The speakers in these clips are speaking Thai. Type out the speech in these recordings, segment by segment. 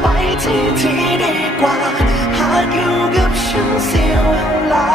ไปที่ที่ดีกว่า หากอยู่กับฉันเสียเวลา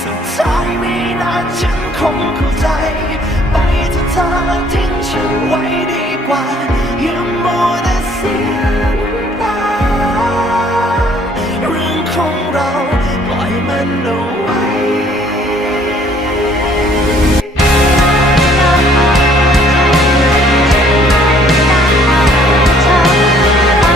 สุดท้ายไม่นานฉันคงเข้าใจ ไปเถอะเธอทิ้งฉันไว้ดีกว่า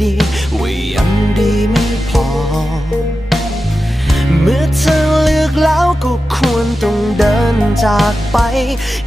ดีว่ายังดีไม่พอ เมื่อเธอเลือกแล้วก็ควรต้องเดินจากไป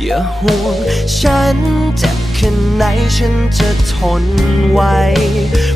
อย่าห่วงฉันเจ็บแค่ไหนฉันจะทนไว้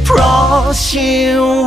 เพราะชี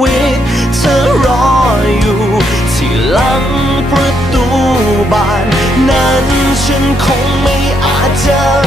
วิตเธอรออยู่ ที่หลังประตูบาน นั้นฉันคงไม่อาจเจะ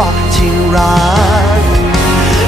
หรอกที่รัก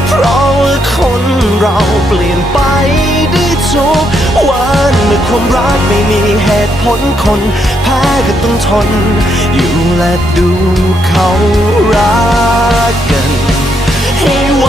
เพราะว่าคนเราเปลี่ยนไปได้ทุกวันเมื่อความรักไม่มีเหตุผลคนแพ้ก็ต้องทน อยู่และดูเขารักกัน ให้ไว